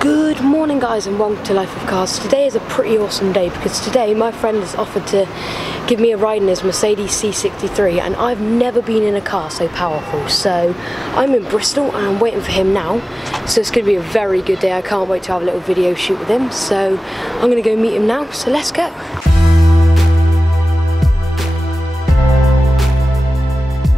Good morning guys and welcome to Life of Cars. Today is a pretty awesome day because today my friend has offered to give me a ride in his Mercedes C63 and I've never been in a car so powerful. So I'm in Bristol and I'm waiting for him now. So it's going to be a very good day. I can't wait to have a little video shoot with him. So I'm going to go meet him now. So let's go.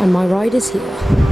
And my ride is here.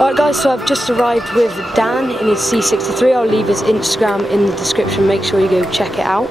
Alright guys, so I've just arrived with Dan in his C63. I'll leave his Instagram in the description, make sure you go check it out.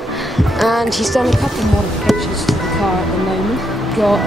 And he's done a couple of modifications to the car at the moment. Got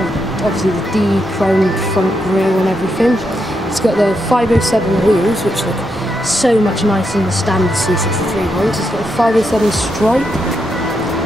obviously the D chrome front grille and everything. It's got the 507 wheels, which look so much nicer than the standard C63 ones. It's got a 507 stripe.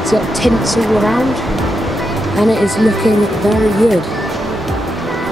It's got tints all around. And it is looking very good.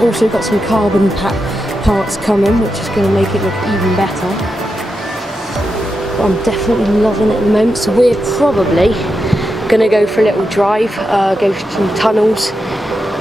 Also got some carbon pack parts coming, which is going to make it look even better. But I'm definitely loving it at the moment. So we're probably going to go for a little drive, uh, go through some tunnels,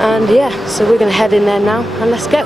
and yeah, so we're going to head in there now, and let's go.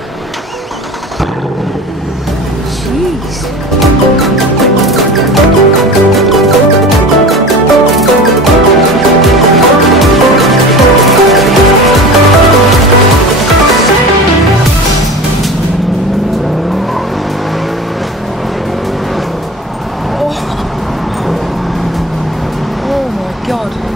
Jeez.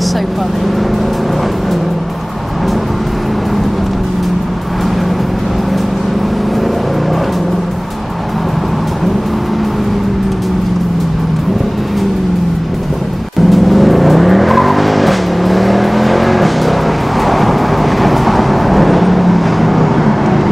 So funny.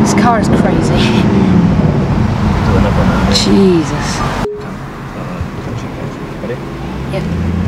This car is crazy. Jesus. Ready? Yep.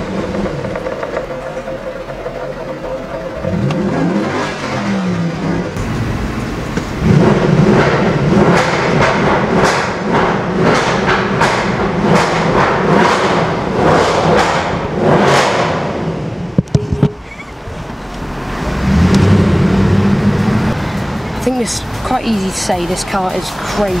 Think it's quite easy to say this car is crazy.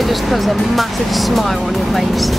It just puts a massive smile on your face.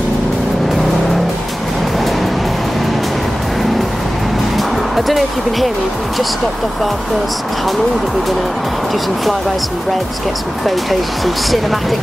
I don't know if you can hear me, we've just stopped off our first tunnel that we're going to do some flybys, some revs, get some photos, some cinematic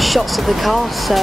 shots of the car, so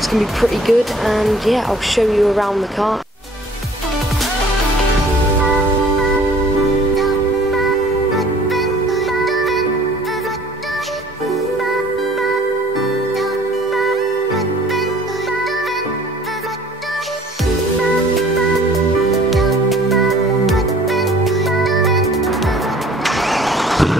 it's going to be pretty good and yeah, I'll show you around the car.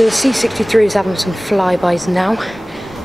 So the C63 is having some flybys now.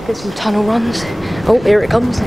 Get some tunnel runs. Oh, here it comes.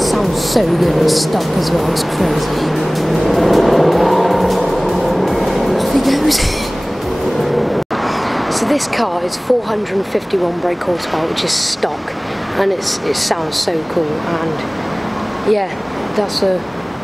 Sounds so good and stuck as well, it's crazy. Off he goes. So this car is 451 brake horsepower, which is stock, and it's it sounds so cool. And yeah, that's a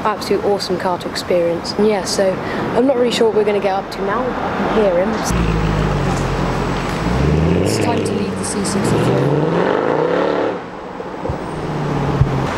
absolute awesome car to experience. And yeah, so I'm not really sure what we're going to get up to now. I can hear him. It's time to leave the C63.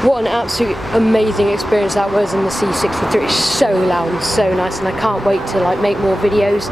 what an absolute amazing experience that was in the C63. It's so loud and so nice and I can't wait to like make more videos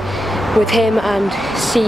with him and see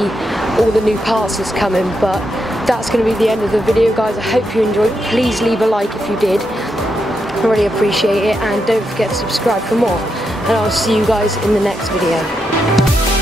all the new parts that's coming but that's going to be the end of the video guys. I hope you enjoyed. Please leave a like if you did. I really appreciate it and don't forget to subscribe for more and I'll see you guys in the next video.